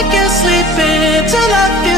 I can sleep until I feel